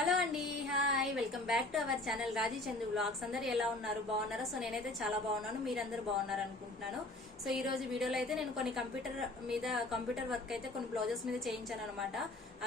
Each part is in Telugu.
హలో అండి hi. Welcome back to our channel Raji Chandru blogs అందరు ఎలా ఉన్నారు? బాగున్నారా? సో నేనైతే చాలా బాగున్నాను. మీరందరూ బాగున్నారు అనుకుంటున్నాను. సో ఈ రోజు వీడియోలో అయితే నేను కొన్ని కంప్యూటర్ మీద కంప్యూటర్ వర్క్ అయితే కొన్ని బ్లౌజెస్ మీద చేయించాను అనమాట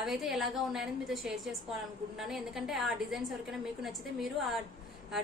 అవైతే ఎలాగా ఉన్నాయని మీతో షేర్ చేసుకోవాలనుకుంటున్నాను. ఎందుకంటే ఆ డిజైన్స్ ఎవరికైనా మీకు నచ్చితే మీరు ఆ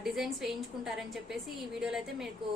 డిజైన్స్ వేయించుకుంటారని చెప్పేసి ఈ వీడియోలో అయితే మీకు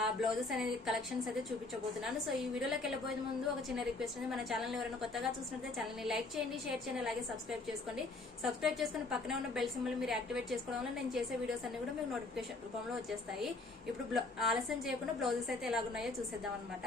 ఆ బ్లౌజెస్ అనేది కలెక్షన్స్ అయితే చూపించబోతున్నాను. సో ఈ వీడియోలోకి వెళ్ళబోయే ముందు ఒక చిన్న రిక్వెస్ట్ ఉంది. మన ఛానల్ ఎవరైనా కొత్తగా చూసినట్లయితే ఛానల్ని లైక్ చేయండి షేర్ చేయండి అలాగే సబ్స్క్రైబ్ చేసుకోండి. సబ్స్క్రైబ్ చేసుకుని పక్కనే ఉన్న బెల్ సింబల్ మీరు యాక్టివేట్ చేసుకోవడం వల్ల నేను చేసే వీడియోస్ అన్ని కూడా మీకు నోటిఫికేషన్ రూపంలో వచ్చేస్తాయి. ఇప్పుడు ఆలస్యం చేయకుండా బ్లౌజెస్ అయితే ఎలాగున్నాయో చూసేద్దాం అనమాట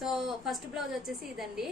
సో ఫస్ట్ బ్లౌజ్ వచ్చేసి ఇదండి.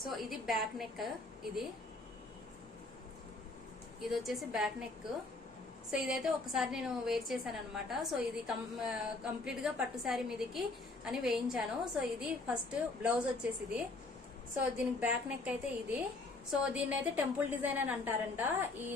సో ఇది బ్యాక్ నెక్ ఇది. ఇది వచ్చేసి బ్యాక్ నెక్ సో ఇదైతే ఒకసారి నేను వేర్ చేశాను అనమాట సో ఇది కంప్లీట్గా పట్టు శారీ మీదకి అని వేయించాను. సో ఇది ఫస్ట్ బ్లౌజ్ వచ్చేసి ఇది సో దీనికి బ్యాక్ నెక్ అయితే ఇది. సో దీన్ని అయితే టెంపుల్ డిజైన్ అని అంటారంట. ఈ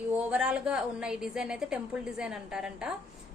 ఈ ఓవరాల్గా ఉన్న ఈ డిజైన్ అయితే టెంపుల్ డిజైన్ అంటారంట.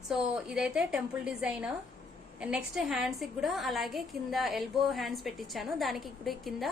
సో ఇదైతే టెంపుల్ డిజైన్. నెక్స్ట్ హ్యాండ్స్కి కూడా అలాగే కింద ఎల్బో హ్యాండ్స్ పెట్టించాను దానికి కూడా కింద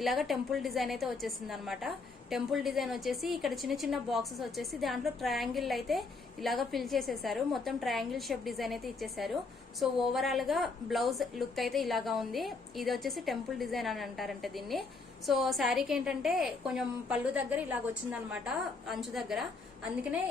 ఇలాగ టెంపుల్ డిజైన్ అయితే వచ్చేసింది అనమాట టెంపుల్ డిజైన్ వచ్చేసి ఇక్కడ చిన్న చిన్న బాక్సెస్ వచ్చేసి దాంట్లో ట్రయాంగిల్ అయితే ఇలాగ ఫిల్ చేసేసారు. మొత్తం ట్రయాంగిల్ షేప్ డిజైన్ అయితే ఇచ్చేసారు. సో ఓవరాల్గా బ్లౌజ్ లుక్ అయితే ఇలాగా ఉంది. ఇది వచ్చేసి టెంపుల్ డిజైన్ అని అంటారంట దీన్ని. సో శారీకి ఏంటంటే కొంచెం పళ్ళు దగ్గర ఇలాగ వచ్చిందనమాట అంచు దగ్గర. అందుకనే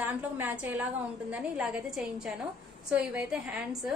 దాంట్లో మ్యాచ్ అయ్యేలాగా ఉంటుందని ఇలాగైతే చేయించాను. సో ఇవైతే హ్యాండ్స్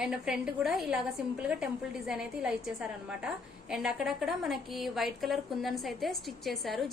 అండ్ ఫ్రంట్ కూడా ఇలాగ సింపుల్గా టెంపుల్ డిజైన్ అయితే ఇలా ఇచ్చేసారనమాట అండ్ అక్కడక్కడ మనకి వైట్ కలర్ కుందన్స్ అయితే స్టిచ్ చేశారు.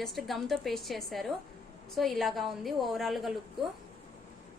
జస్ట్ గమ్తో పేస్ట్ చేశారు. సో ఇలాగా ఉంది ఓవరాల్గా లుక్.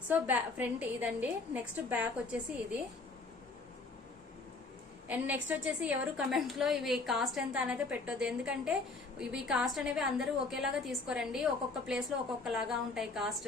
సో బ్యా ఫ్రంట్ ఇదండి. నెక్స్ట్ బ్యాక్ వచ్చేసి ఇది. అండ్ నెక్స్ట్ వచ్చేసి ఎవరు కమెంట్లో ఇవి కాస్ట్ ఎంత అనేది పెట్టొద్దు. ఎందుకంటే ఇవి కాస్ట్ అనేవి అందరూ ఒకేలాగా తీసుకోరండి. ఒక్కొక్క ప్లేస్లో ఒక్కొక్కలాగా ఉంటాయి కాస్ట్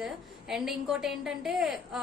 అండ్ ఇంకోటి ఏంటంటే ఆ,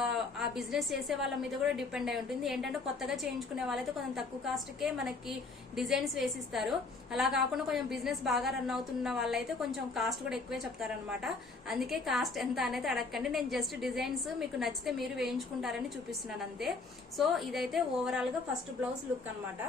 బిజినెస్ చేసే వాళ్ళ మీద కూడా డిపెండ్ అయి ఉంటుంది. ఏంటంటే కొత్తగా చేయించుకునే వాళ్ళైతే కొంచెం తక్కువ కాస్ట్కే మనకి డిజైన్స్ వేసిస్తారు. అలా కాకుండా కొంచెం బిజినెస్ బాగా రన్ అవుతున్న వాళ్ళైతే కొంచెం కాస్ట్ కూడా ఎక్కువే చెప్తారనమాట అందుకే కాస్ట్ ఎంత అనేది అడగకండి. నేను జస్ట్ డిజైన్స్ మీకు నచ్చితే మీరు వేయించుకుంటారని చూపిస్తున్నాను అంతే. సో ఇదైతే ఓవరాల్గా ఫస్ట్ బ్లౌజ్ లుక్ అనమాట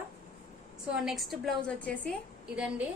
సో నెక్స్ట్ బ్లౌజ్ వచ్చేసి ఇదండి.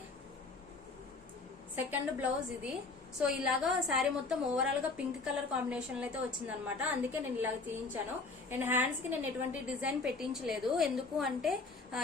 సెకండ్ బ్లౌజ్ ఇది. సో ఇలాగా శారీ మొత్తం ఓవరాల్గా పింక్ కలర్ కాంబినేషన్లో అయితే వచ్చిందనమాట. అందుకే నేను ఇలాగ తీయించాను. అండ్ హ్యాండ్స్కి నేను ఎటువంటి డిజైన్ పెట్టించలేదు. ఎందుకు అంటే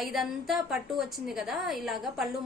ఇదంతా పట్టు వచ్చింది కదా. ఇలాగా పళ్ళు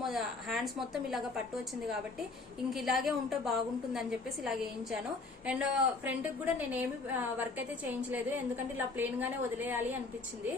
హ్యాండ్స్ మొత్తం ఇలాగా పట్టు వచ్చింది కాబట్టి ఇంక ఇలాగే ఉంటే బాగుంటుంది అని చెప్పేసి ఇలాగ వేయించాను. అండ్ ఫ్రంట్కి కూడా నేను ఏమి వర్క్ అయితే చేయించలేదు. ఎందుకంటే ఇలా ప్లెయిన్ గానే వదిలేయాలి అనిపించింది.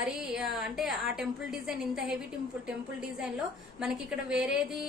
మరి అంటే ఆ టెంపుల్ డిజైన్ ఇంత హెవీ టెంపుల్ టెంపుల్ డిజైన్లో మనకి ఇక్కడ వేరేది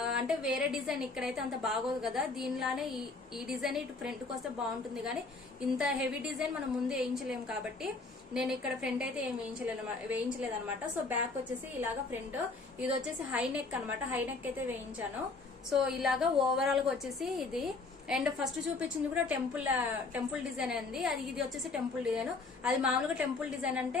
అంటే వేరే డిజైన్ ఇక్కడైతే అంత బాగోదు కదా. దీనిలానే ఈ ఈ డిజైన్ ఇటు ఫ్రంట్కి వస్తే బాగుంటుంది కానీ ఇంత హెవీ డిజైన్ మనం ముందు వేయించలేము కాబట్టి నేను ఇక్కడ ఫ్రంట్ అయితే ఏం వేయించలేదు వేయించలేదు అనమాట సో బ్యాక్ వచ్చేసి ఇలాగా ఫ్రంట్ ఇది వచ్చేసి హై నెక్ అనమాట హై నెక్ అయితే వేయించాను. సో ఇలాగా ఓవరాల్గా వచ్చేసి ఇది అండ్ ఫస్ట్ చూపించింది కూడా టెంపుల్ టెంపుల్ డిజైన్ అండి. అది ఇది వచ్చేసి టెంపుల్ డిజైన్. అది మామూలుగా టెంపుల్ డిజైన్ అంటే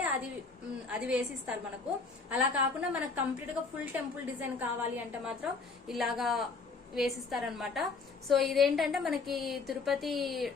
అది అది వేసిస్తారు మనకు. అలా కాకుండా మనకు కంప్లీట్గా ఫుల్ టెంపుల్ డిజైన్ కావాలి అంటే మాత్రం ఇలాగా వేసిస్తారనమాట. సో ఇదేంటంటే మనకి తిరుపతి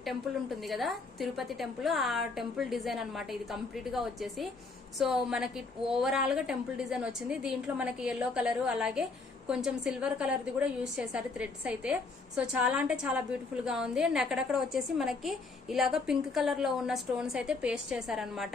టెంపుల్ ఉంటుంది కదా? తిరుపతి టెంపుల్ ఆ టెంపుల్ డిజైన్ అన్నమాట ఇది కంప్లీట్గా వచ్చేసి. సో మనకి ఓవరాల్గా టెంపుల్ డిజైన్ వచ్చింది. దీంట్లో మనకి ఎల్లో కలర్ అలాగే కొంచెం సిల్వర్ కలర్ ది కూడా యూజ్ చేశారు థ్రెడ్స్ అయితే. సో చాలా అంటే చాలా బ్యూటిఫుల్గా ఉంది. అండ్ అక్కడక్కడ వచ్చేసి మనకి ఇలాగా పింక్ కలర్లో ఉన్న స్టోన్స్ అయితే పేస్ట్ చేశారనమాట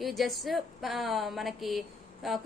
ఇవి జస్ట్ మనకి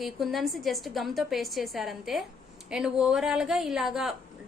ఈ కుందన్స్ జస్ట్ గమ్తో పేస్ట్ చేశారంతే. అండ్ ఓవరాల్గా ఇలాగా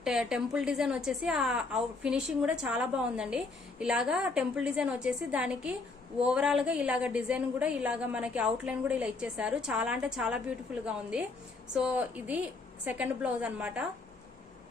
టె- టెంపుల్ డిజైన్ వచ్చేసి ఆ ఫినిషింగ్ కూడా చాలా బాగుందండి. ఇలాగా టెంపుల్ డిజైన్ వచ్చేసి దానికి ఓవరాల్గా ఇలాగ డిజైన్ కూడా ఇలాగ మనకి అవుట్ లైన్ కూడా ఇలా ఇచ్చేసారు చాలా అంటే చాలా బ్యూటిఫుల్గా ఉంది. సో ఇది సెకండ్ బ్లౌజ్ అనమాట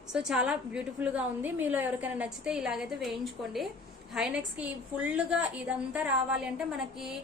సో చాలా బ్యూటిఫుల్గా ఉంది. మీలో ఎవరికైనా నచ్చితే ఇలాగైతే వేయించుకోండి. హైనెక్స్కి ఫుల్గా ఇదంతా రావాలి అంటే మనకి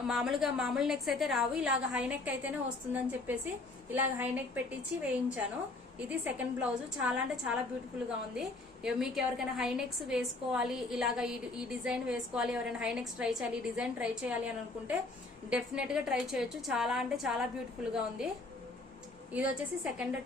మామూలుగా మామూలు నెక్స్ అయితే రావు. ఇలాగ హైనెక్ అయితేనే వస్తుందని చెప్పేసి ఇలాగ హైనెక్ పెట్టించి వేయించాను. ఇది సెకండ్ బ్లౌజ్ చాలా అంటే చాలా బ్యూటిఫుల్గా ఉంది. మీకు ఎవరికైనా హైనెక్స్ వేసుకోవాలి ఇలాగ ఈ- ఈ డిజైన్ వేసుకోవాలి ఎవరైనా హైనెక్స్ ట్రై చేయాలి ఈ డిజైన్ ట్రై చేయాలి అని అనుకుంటే డెఫినెట్గా ట్రై చేయొచ్చు. చాలా అంటే చాలా బ్యూటిఫుల్గా ఉంది. ఇది వచ్చేసి సెకండ్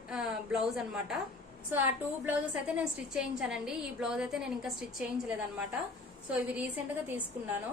బ్లౌజ్ అనమాట సో ఆ టూ బ్లౌజెస్ అయితే నేను స్టిచ్ చేయించానండి. ఈ బ్లౌజ్ అయితే నేను ఇంకా స్టిచ్ చేయించలేదనమాట సో ఇవి రీసెంట్గా తీసుకున్నాను.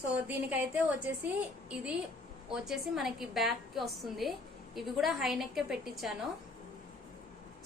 సో దీనికైతే వచ్చేసి ఇది వచ్చేసి మనకి బ్యాక్కి వస్తుంది. ఇవి కూడా హై నెక్ పెట్టించాను.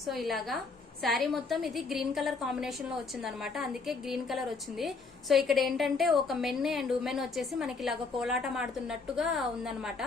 సో ఇలాగా. శారీ మొత్తం ఇది గ్రీన్ కలర్ కాంబినేషన్లో వచ్చింది అనమాట అందుకే గ్రీన్ కలర్ వచ్చింది. సో ఇక్కడ ఏంటంటే ఒక మెన్ అండ్ ఉమెన్ వచ్చేసి మనకి ఇలాగ కోలాటం ఆడుతున్నట్టుగా ఉందన్నమాట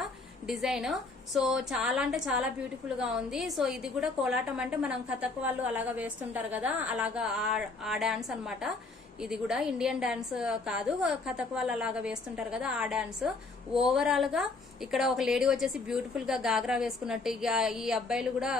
డిజైన్. సో చాలా అంటే చాలా బ్యూటిఫుల్గా ఉంది. సో ఇది కూడా కోలాటం అంటే మనం కథక్ వాళ్ళు అలాగా వేస్తుంటారు కదా అలాగా ఆ- ఆ డాన్స్ అనమాట ఇది కూడా ఇండియన్ డాన్స్ కాదు కథక్ వాళ్ళు అలాగా వేస్తుంటారు కదా ఆ డాన్స్ ఓవరాల్గా ఇక్కడ ఒక లేడీ వచ్చేసి బ్యూటిఫుల్గా గాగ్రా వేసుకున్నట్టు ఇక ఈ అబ్బాయిలు కూడా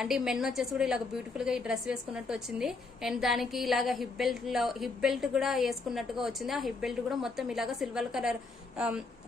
అంటే మెన్ వచ్చేసి కూడా ఇలాగ బ్యూటిఫుల్గా ఈ డ్రెస్ వేసుకున్నట్టు వచ్చింది. అండ్ దానికి ఇలాగ హిప్ బెల్ట్ హిప్ బెల్ట్ కూడా వేసుకున్నట్టుగా వచ్చింది. ఆ హిప్ బెల్ట్ కూడా మొత్తం ఇలాగ సిల్వర్ కలర్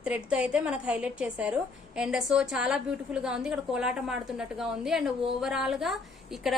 థ్రెడ్తో అయితే మనకు హైలైట్ చేశారు. అండ్ సో చాలా బ్యూటిఫుల్గా ఉంది. ఇక్కడ కోలాటం ఆడుతున్నట్టుగా ఉంది. అండ్ ఓవరాల్గా ఇక్కడ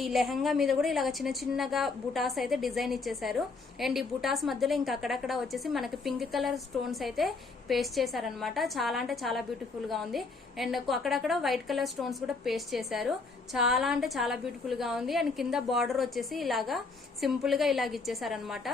ఈ లెహంగా మీద కూడా ఇలాగ చిన్న చిన్నగా బుటాస్ అయితే డిజైన్ ఇచ్చేసారు అండ్ ఈ బుటాస్ మధ్యలో ఇంకా అక్కడక్కడ వచ్చేసి మనకి పింక్ కలర్ స్టోన్స్ అయితే పేస్ట్ చేశారనమాట చాలా అంటే చాలా బ్యూటిఫుల్గా ఉంది. అండ్ అక్కడక్కడ వైట్ కలర్ స్టోన్స్ కూడా పేస్ట్ చేశారు. చాలా అంటే చాలా బ్యూటిఫుల్గా ఉంది. అండ్ కింద బార్డర్ వచ్చేసి ఇలాగా సింపుల్గా ఇలాగ ఇచ్చేసారనమాట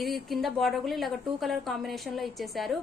ఇది కింద బార్డర్ కూడా ఇలాగ టూ కలర్ కాంబినేషన్లో ఇచ్చేసారు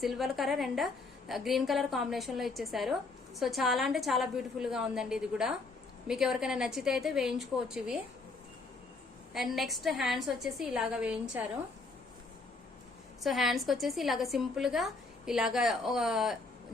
silver colour and green colour కాంబినేషన్లో ఇచ్చేసారు సో చాలా అంటే చాలా బ్యూటిఫుల్గా ఉందండి ఇది కూడా. మీకు ఎవరికైనా నచ్చితే అయితే వేయించుకోవచ్చు ఇవి. అండ్ నెక్స్ట్ హ్యాండ్స్ వచ్చేసి ఇలాగ వేయించారు. సో హ్యాండ్స్కి వచ్చేసి ఇలాగ సింపుల్గా ఇలాగ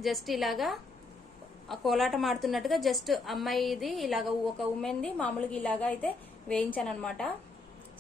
జస్ట్ ఇలాగా కోలాటం ఆడుతున్నట్టుగా జస్ట్ అమ్మాయిది ఇలాగ ఒక ఉమెన్ది మామూలుగా ఇలాగా అయితే వేయించాను అనమాట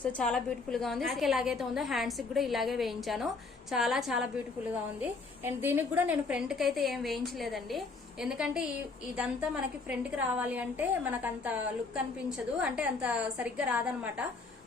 సో చాలా బ్యూటిఫుల్గా ఉంది. నాకు ఎలాగైతే ఉందో హ్యాండ్స్ కూడా ఇలాగే వేయించాను. చాలా చాలా బ్యూటిఫుల్గా ఉంది. అండ్ దీనికి కూడా నేను ఫ్రంట్కి అయితే ఏం వేయించలేదండి. ఎందుకంటే ఈ- ఇదంతా మనకి ఫ్రంట్కి రావాలి అంటే మనకు అంత లుక్ అనిపించదు. అంటే అంత సరిగ్గా రాదనమాట.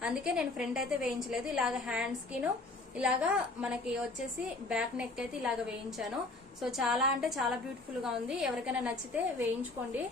అందుకే నేను ఫ్రంట్ అయితే వేయించలేదు. ఇలాగ హ్యాండ్స్ కిను ఇలాగా మనకి వచ్చేసి బ్యాక్ నెక్ అయితే ఇలాగ వేయించాను. సో చాలా అంటే చాలా బ్యూటిఫుల్గా ఉంది. ఎవరికైనా నచ్చితే వేయించుకోండి.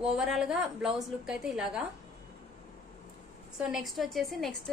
ఓవరాల్గా బ్లౌజ్ లుక్ అయితే ఇలాగా. సో నెక్స్ట్ వచ్చేసి నెక్స్ట్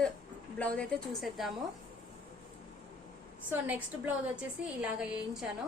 బ్లౌజ్ అయితే చూసేద్దాము. సో నెక్స్ట్ బ్లౌజ్ వచ్చేసి ఇలాగ వేయించాను.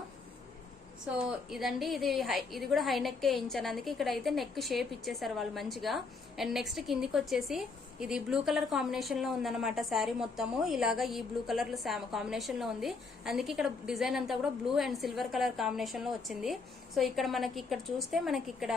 సో ఇదండి ఇది హై ఇది కూడా హై నెక్ వేయించాను. అందుకే ఇక్కడ అయితే నెక్ షేప్ ఇచ్చేసారు వాళ్ళు మంచిగా. అండ్ నెక్స్ట్ కిందికి వచ్చేసి ఇది బ్లూ కలర్ కాంబినేషన్లో ఉందన్నమాట శారీ మొత్తము. ఇలాగా ఈ బ్లూ కలర్లో కాంబినేషన్లో ఉంది. అందుకే ఇక్కడ డిజైన్ అంతా కూడా బ్లూ అండ్ సిల్వర్ కలర్ కాంబినేషన్లో వచ్చింది. సో ఇక్కడ మనకి ఇక్కడ చూస్తే మనకి ఇక్కడ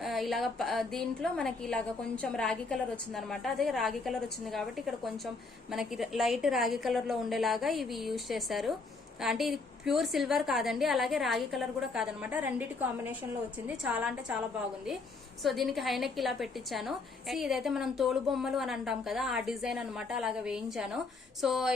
ఇలాగ ప- దీంట్లో మనకి ఇలాగ కొంచెం రాగి కలర్ వచ్చింది అనమాట అదే రాగి కలర్ వచ్చింది కాబట్టి ఇక్కడ కొంచెం మనకి లైట్ రాగి కలర్లో ఉండేలాగా ఇవి యూజ్ చేశారు. అంటే ఇది ప్యూర్ సిల్వర్ కాదండి అలాగే రాగి కలర్ కూడా కాదనమాట. రెండిటి కాంబినేషన్లో వచ్చింది. చాలా అంటే చాలా బాగుంది. సో దీనికి హైనెక్ ఇలా పెట్టించాను. ఇదైతే మనం తోలు బొమ్మలు అని అంటాం కదా ఆ డిజైన్ అనమాట అలాగా వేయించాను. సో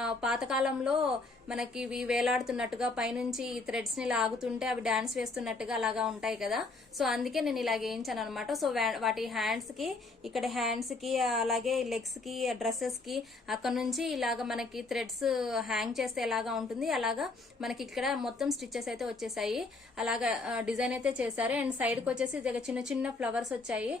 పాతకాలంలో మనకి ఇవి వేలాడుతున్నట్టుగా పైనుంచి ఈ థ్రెడ్స్ని లాగుతుంటే అవి డాన్స్ వేస్తున్నట్టుగా అలాగా ఉంటాయి కదా. సో అందుకే నేను ఇలాగ వేయించాను అనమాట సో వా- వాటి హ్యాండ్స్కి ఇక్కడ హ్యాండ్స్కి అలాగే లెగ్స్కి డ్రెస్సెస్కి అక్కడ నుంచి ఇలాగ మనకి థ్రెడ్స్ హ్యాంగ్ చేస్తే ఎలాగా ఉంటుంది అలాగా మనకి ఇక్కడ మొత్తం స్టిచ్చెస్ అయితే వచ్చేసాయి. అలాగా డిజైన్ అయితే చేశారు. అండ్ సైడ్కి వచ్చేసి ఇదిగో చిన్న చిన్న ఫ్లవర్స్ వచ్చాయి.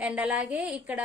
అండ్ అలాగే ఇక్కడ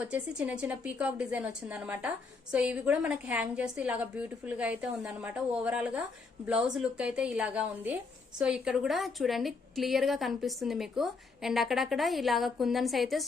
వచ్చేసి చిన్న చిన్న పీకాక్ డిజైన్ వచ్చింది అనమాట సో ఇవి కూడా మనకి హ్యాంగ్ చేస్తూ ఇలాగా బ్యూటిఫుల్గా అయితే ఉందన్నమాట ఓవరాల్గా బ్లౌజ్ లుక్ అయితే ఇలాగా ఉంది. సో ఇక్కడ కూడా చూడండి క్లియర్గా కనిపిస్తుంది మీకు. అండ్ అక్కడక్కడ ఇలాగా కుందన్స్ అయితే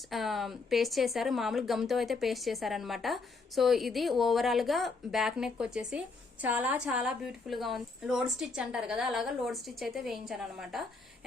పేస్ట్ చేశారు. మామూలు గమ్తో అయితే పేస్ట్ చేశారనమాట. సో ఇది ఓవరాల్గా బ్యాక్ నెక్ వచ్చేసి చాలా చాలా బ్యూటిఫుల్గా ఉంది. లోడ్ స్టిచ్ అంటారు కదా అలాగా లోడ్ స్టిచ్ అయితే వేయించాను అనమాట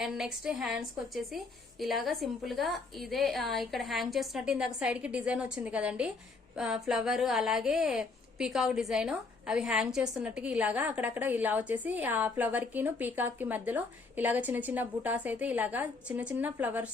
అండ్ నెక్స్ట్ హ్యాండ్స్కి వచ్చేసి ఇలాగా సింపుల్గా ఇదే ఇక్కడ హ్యాంగ్ చేస్తున్నట్టు ఇందాక సైడ్కి డిజైన్ వచ్చింది కదండి. ఫ్లవర్ అలాగే పీకాక్ డిజైన్ అవి హ్యాంగ్ చేస్తున్నట్టుగా ఇలాగా అక్కడక్కడ ఇలా వచ్చేసి ఆ ఫ్లవర్ కిను పీకాక్కి మధ్యలో ఇలాగ చిన్న చిన్న బుటాస్ అయితే ఇలాగా చిన్న చిన్న ఫ్లవర్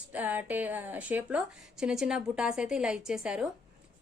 షేప్లో చిన్న చిన్న బుటాస్ అయితే ఇలా ఇచ్చేసారు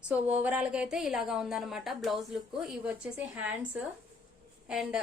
సో ఓవరాల్గా అయితే ఇలాగా ఉందనమాట బ్లౌజ్ లుక్ ఇవి వచ్చేసి హ్యాండ్స్ అండ్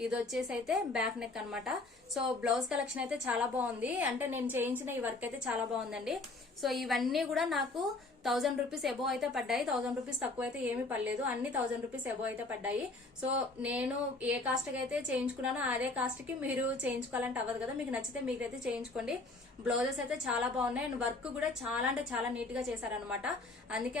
ఇది వచ్చేసి అయితే బ్యాక్ నెక్ అన్నమాట. సో బ్లౌజ్ కలెక్షన్ అయితే చాలా బాగుంది. అంటే నేను చేయించిన ఈ వర్క్ అయితే చాలా బాగుందండి. సో ఇవన్నీ కూడా నాకు థౌసండ్ రూపీస్ ఎబో అయితే పడ్డాయి థౌసండ్ రూపీస్ తక్కువ అయితే ఏమీ పడలేదు అన్ని థౌసండ్ రూపీస్ ఎబో అయితే పడ్డాయి. సో నేను ఏ కాస్ట్కి అయితే చేయించుకున్నానో అదే కాస్ట్కి మీరు చేయించుకోవాలంటే అవ్వదు కదా మీకు నచ్చితే మీరైతే చేయించుకోండి. బ్లౌజెస్ అయితే చాలా బాగున్నాయి అండ్ వర్క్ కూడా చాలా అంటే చాలా నీట్గా చేశారనమాట అందుకే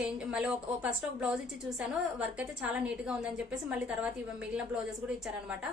చేంజ్ మళ్ళీ ఫస్ట్ ఒక బ్లౌజ్ ఇచ్చి చూశాను వర్క్ అయితే చాలా నీట్గా ఉందని చెప్పేసి మళ్ళీ తర్వాత మిగిలిన బ్లౌజెస్ కూడా ఇచ్చారనమాట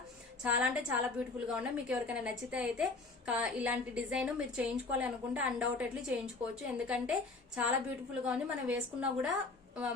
చాలా అంటే చాలా బ్యూటిఫుల్గా ఉన్నాయి. మీకు ఎవరికైనా నచ్చితే అయితే కా- ఇలాంటి డిజైన్ మీరు చేయించుకోవాలి అనుకుంటే అన్డౌటెడ్లీ చేయించుకోవచ్చు. ఎందుకంటే చాలా బ్యూటిఫుల్ కానీ మనం వేసుకున్నా కూడా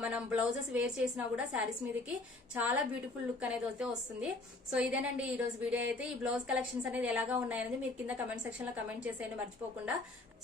మనం బ్లౌజెస్ వేర్ చేసినా కూడా శారీస్ మీదకి చాలా బ్యూటిఫుల్ లుక్ అనేది అయితే వస్తుంది. సో ఇదేనండి ఈ రోజు వీడియో అయితే. ఈ బ్లౌజ్ కలెక్షన్స్ అనేది ఎలాగా ఉన్నాయనేది మీరు కింద కమెంట్ సెక్షన్లో కమెంట్ చేసేయండి మర్చిపోకుండా.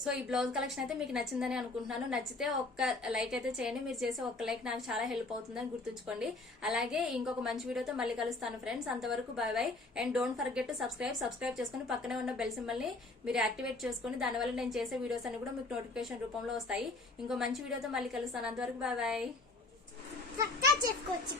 సో ఈ బ్లౌజ్ కలెక్షన్ అయితే మీకు నచ్చిందని అనుకుంటున్నాను. నచ్చితే ఒక్క లైక్ అయితే చేయండి. మీరు చేసే ఒక్క లైక్ నాకు చాలా హెల్ప్ అవుతుందని గుర్తుంచుకోండి. అలాగే ఇంకొక మంచి వీడియోతో మళ్ళీ కలుస్తాను ఫ్రెండ్స్. అంతవరకు bye bye and don't forget to subscribe. Subscribe చేసుకుని పక్కనే ఉన్న బెల్ సింబల్ని మీరు యాక్టివేట్ చేసుకుని దానివల్ల నేను చేసే వీడియోస్ అన్ని కూడా మీకు నోటిఫికేషన్ రూపంలో వస్తాయి. ఇంకో మంచి వీడియోతో మళ్ళీ కలుస్తాను. అంతవరకు బాయ్ బాయ్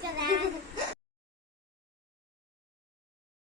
కదా